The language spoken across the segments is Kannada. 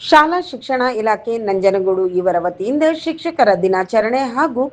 ಶಾಲಾ ಶಿಕ್ಷಣ ಇಲಾಖೆ, ನಂಜನಗೂಡು ಇವರ ವತಿಯಿಂದ ಶಿಕ್ಷಕರ ದಿನಾಚರಣೆ ಹಾಗೂ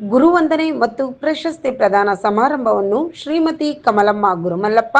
ಗುರುವಂದನೆ ಮತ್ತು ಪ್ರಶಸ್ತಿ ಪ್ರದಾನ ಸಮಾರಂಭವನ್ನು ಶ್ರೀಮತಿ ಕಮಲಮ್ಮ ಗುರುಮಲ್ಲಪ್ಪ,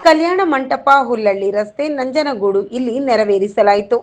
ಕಲ್ಯಾಣ ಮಂಟಪ, ಹುಲ್ಲಳ್ಳಿ ರಸ್ತೆ, ನಂಜನಗೂಡು ಇಲ್ಲಿ ನೆರವೇರಿಸಲಾಯಿತು.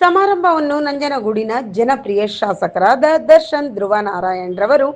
ಸಮಾರಂಭವನ್ನು ನಂಜನಗೂಡಿನ ಜನಪ್ರಿಯ ಶಾಸಕರಾದ ದರ್ಶನ್ ಧ್ರುವ ನಾರಾಯಣ್ ರವರು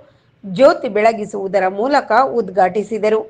ಜ್ಯೋತಿ ಬೆಳಗಿಸುವುದರ ಮೂಲಕ ಉದ್ಘಾಟಿಸಿದರು.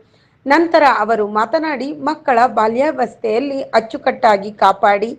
ನಂತರ ಅವರು ಮಾತನಾಡಿ ಮಕ್ಕಳ ಬಾಲ್ಯಾವಸ್ಥೆಯಲ್ಲಿ ಅಚ್ಚುಕಟ್ಟಾಗಿ ಕಾಪಾಡಿ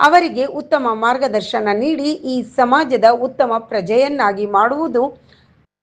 ಅವರಿಗೆ ಉತ್ತಮ ಮಾರ್ಗದರ್ಶನ ನೀಡಿ ಈ ಸಮಾಜದ ಉತ್ತಮ ಪ್ರಜೆಯನ್ನಾಗಿ ಮಾಡುವುದು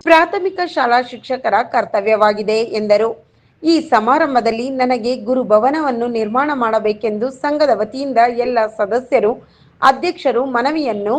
ಪ್ರಾಥಮಿಕ ಶಾಲಾ ಶಿಕ್ಷಕರ ಕರ್ತವ್ಯವಾಗಿದೆ ಎಂದರು. ಈ ಸಮಾರಂಭದಲ್ಲಿ ನನಗೆ ಗುರುಭವನವನ್ನು ನಿರ್ಮಾಣ ಮಾಡಬೇಕೆಂದು ಸಂಘದ ವತಿಯಿಂದ ಎಲ್ಲ ಸದಸ್ಯರು, ಅಧ್ಯಕ್ಷರು, ಮನವಿಯನ್ನು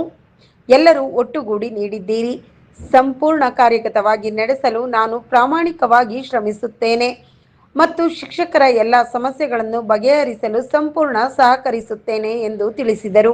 ಎಲ್ಲರೂ ಒಟ್ಟುಗೂಡಿ ನೀಡಿದ್ದೀರಿ. ಸಂಪೂರ್ಣ ಕಾರ್ಯಗತವಾಗಿ ನಡೆಸಲು ನಾನು ಪ್ರಾಮಾಣಿಕವಾಗಿ ಶ್ರಮಿಸುತ್ತೇನೆ. ಮತ್ತು ಶಿಕ್ಷಕರ ಎಲ್ಲ ಸಮಸ್ಯೆಗಳನ್ನು ಬಗೆಹರಿಸಲು ಸಂಪೂರ್ಣ ಸಹಕರಿಸುತ್ತೇನೆ ಎಂದು ತಿಳಿಸಿದರು.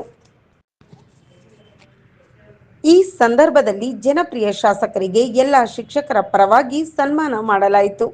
ಈ ಸಂದರ್ಭದಲ್ಲಿ ಜನಪ್ರಿಯ ಶಾಸಕರಿಗೆ ಎಲ್ಲ ಶಿಕ್ಷಕರ ಪರವಾಗಿ ಸನ್ಮಾನ ಮಾಡಲಾಯಿತು.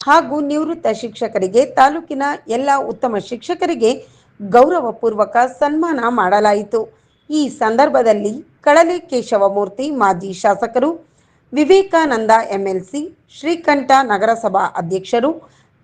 ಹಾಗೂ ನಿವೃತ್ತ ಶಿಕ್ಷಕರಿಗೆ ತಾಲೂಕಿನ ಎಲ್ಲ ಉತ್ತಮ ಶಿಕ್ಷಕರಿಗೆ ಗೌರವಪೂರ್ವಕ ಸನ್ಮಾನ ಮಾಡಲಾಯಿತು. ಈ ಸಂದರ್ಭದಲ್ಲಿ ಕಳಲೆ ಕೇಶವಮೂರ್ತಿ, ಮಾಜಿ ಶಾಸಕರು, ವಿವೇಕಾನಂದ ಎಂಎಲ್ಸಿ, ಶ್ರೀಕಂಠ ನಗರಸಭಾ ಅಧ್ಯಕ್ಷರು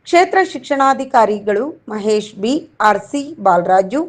ಕ್ಷೇತ್ರ ಶಿಕ್ಷಣಾಧಿಕಾರಿಗಳು Mahesh B R C Balaraju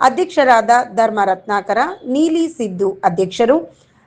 ಅಧ್ಯಕ್ಷರಾದ ಧರ್ಮ ರತ್ನಾಕರ ನೀಲಿ ಸಿದ್ದು ಅಧ್ಯಕ್ಷರು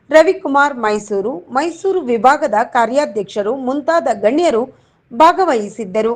ರವಿಕುಮಾರ್ ಮೈಸೂರು ಮೈಸೂರು ವಿಭಾಗದ ಕಾರ್ಯಾಧ್ಯಕ್ಷರು ಮುಂತಾದ ಗಣ್ಯರು ಭಾಗವಹಿಸಿದ್ದರು.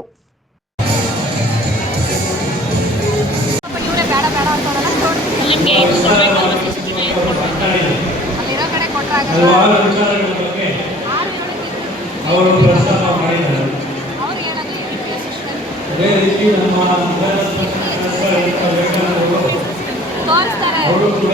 ಇವರೇ ಅದೇ ರೀತಿ ನಮ್ಮ ಅವರು ಕೂಡ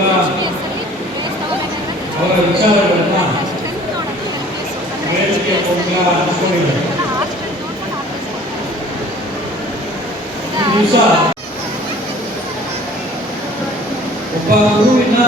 ಅವರ ವಿಚಾರಗಳನ್ನ ವೇದಿಕೆ ಆರು ಬೇಸ್ ಈ ದಿವಸ ಒಬ್ಬ ಗುರುವಿನ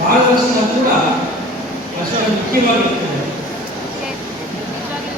ಮಾರ್ಗದರ್ಶನ ಕೂಡ ಅಷ್ಟೇ ಮುಖ್ಯವಾಗಿರ್ತದೆ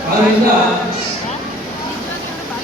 ಆದ್ದರಿಂದ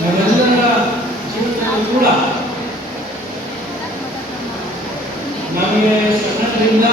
ನಮ್ಮೆಲ್ಲರ ಜೀವನದಲ್ಲೂ ಕೂಡ ನಮಗೆ ಸಣ್ಣದರಿಂದ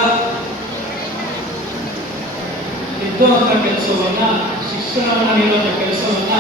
ಇದ್ದಂಥ ಕೆಲಸವನ್ನ ಶಿಕ್ಷಣವನ್ನು ನೀಡುವಂಥ ಕೆಲಸವನ್ನ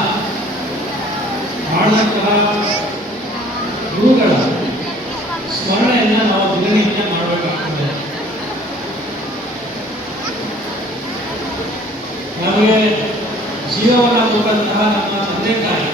ಮಾಡುವಂತಹ ಗುರುಗಳ ಸ್ಮರಣೆಯನ್ನ ನಾವು ದಿನನಿತ್ಯ ಮಾಡಬೇಕಾಗ್ತದೆ. ನಮಗೆ ಜೀವವನ್ನು ಕೊಟ್ಟಂತಹ ನಮ್ಮ ತಂದೆ ತಾಯಿ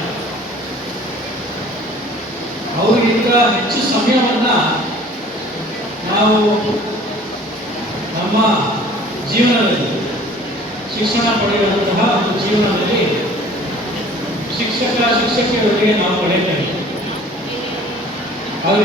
ಅವರಿಗಿಂತ ಹೆಚ್ಚು ಸಮಯವನ್ನ ನಾವು ನಮ್ಮ ಜೀವನದಲ್ಲಿ ಶಿಕ್ಷಣ ಪಡೆಯುವಂತಹ ಒಂದು ಜೀವನದಲ್ಲಿ ಶಿಕ್ಷಕ ಶಿಕ್ಷಕಿಯವರಿಗೆ ನಾವು ಪಡೆಯುತ್ತೇವೆ.